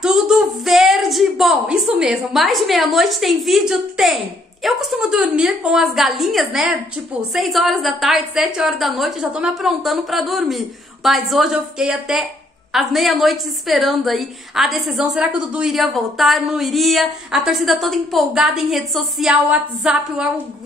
tudo verde. Bom, isso mesmo, mais de meia-noite tem vídeo? Tem. Eu costumo dormir com as galinhas, né? Tipo, 6 horas da tarde, 7 horas da noite, já tô me aprontando para dormir. Mas hoje eu fiquei até às meia-noite esperando aí a decisão. Será que o Dudu iria voltar? Não iria? A torcida toda empolgada em rede social, WhatsApp,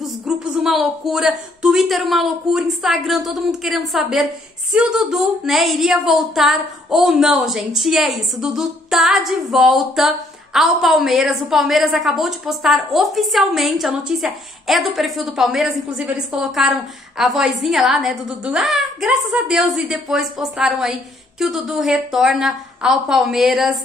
os grupos uma loucura, Twitter uma loucura, Instagram, todo mundo querendo saber se o Dudu, né, iria voltar ou não, gente. E é isso, o Dudu tá de volta ao Palmeiras. O Palmeiras acabou de postar oficialmente, a notícia é do perfil do Palmeiras, inclusive eles colocaram a vozinha lá, né, do Dudu, ah, graças a Deus, e depois postaram aí que o Dudu retorna ao Palmeiras,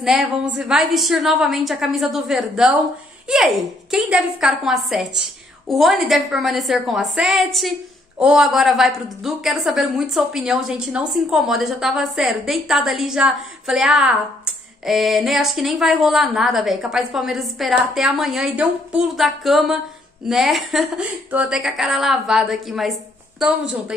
né? Vamos vai vestir novamente a camisa do Verdão. E aí, quem deve ficar com a 7? O Rony deve permanecer com a 7? Ou agora vai pro Dudu? Quero saber muito sua opinião, gente. Não se incomoda. Eu já tava, sério, deitada ali já. Falei, ah, é, né, acho que nem vai rolar nada, velho. Capaz do Palmeiras esperar até amanhã e deu um pulo da cama, né? Tô até com a cara lavada aqui, mas tamo junto. É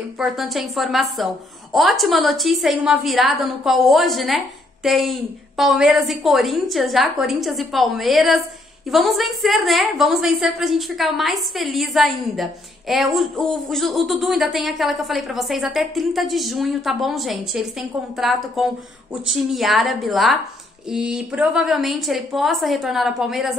importante a informação. Ótima notícia em uma virada no qual hoje, né, tem Palmeiras e Corinthians já, Corinthians e Palmeiras. E vamos vencer, né? Vamos vencer pra gente ficar mais feliz ainda. É, o, o, o, o Dudu ainda tem aquela que eu falei pra vocês, até 30 de junho, tá bom, gente? Eles têm contrato com o time árabe lá e provavelmente ele possa retornar ao Palmeiras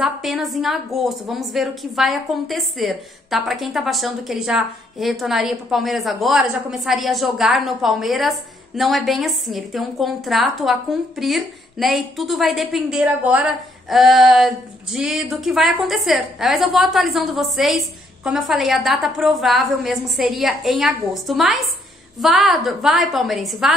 apenas em agosto. Vamos ver o que vai acontecer, tá? Para quem tava achando que ele já retornaria para o Palmeiras agora, já começaria a jogar no Palmeiras, não é bem assim. Ele tem um contrato a cumprir, né? E tudo vai depender agora uh, de do que vai acontecer. Mas eu vou atualizando vocês. Como eu falei, a data provável mesmo seria em agosto. Mas Vá, vai, palmeirense, vá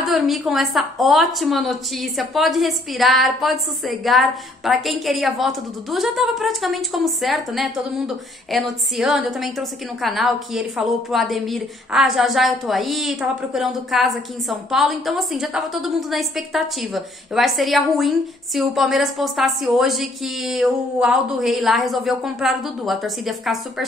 dormir com essa ótima notícia. Pode respirar, pode sossegar. Para quem queria a volta do Dudu, já estava praticamente como certo, né? Todo mundo é noticiando. Eu também trouxe aqui no canal que ele falou pro Ademir: "Ah, já já eu tô aí, tava procurando casa aqui em São Paulo". Então assim, já tava todo mundo na expectativa. Eu acho que seria ruim se o Palmeiras postasse hoje que o Aldo Rei lá resolveu comprar o Dudu. A torcida ia ficar super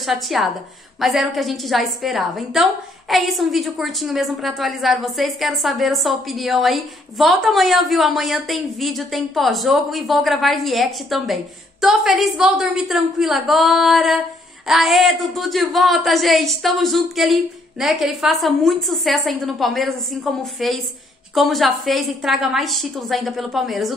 chateada, mas era o que a gente já esperava. Então, é isso, um vídeo curtinho mesmo para atualizar vocês. Quero saber a sua opinião aí. Volta amanhã, viu? Amanhã tem vídeo, tem pós-jogo e vou gravar react também. Tô feliz, vou dormir tranquila agora. Aê, Dudu de volta, gente. Tamo junto que ele, né, que ele faça muito sucesso ainda no Palmeiras, assim como fez, como já fez e traga mais títulos ainda pelo Palmeiras. O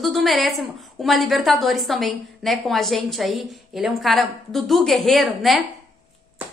Dudu merece uma Libertadores também, né, com a gente aí. Ele é um cara Dudu guerreiro, né?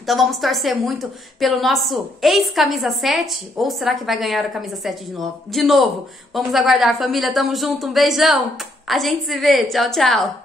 Então vamos torcer muito pelo nosso ex-camisa 7, ou será que vai ganhar a camisa 7 de novo? De novo. Vamos aguardar, família, tamo junto, um beijão. A gente se vê. Tchau, tchau.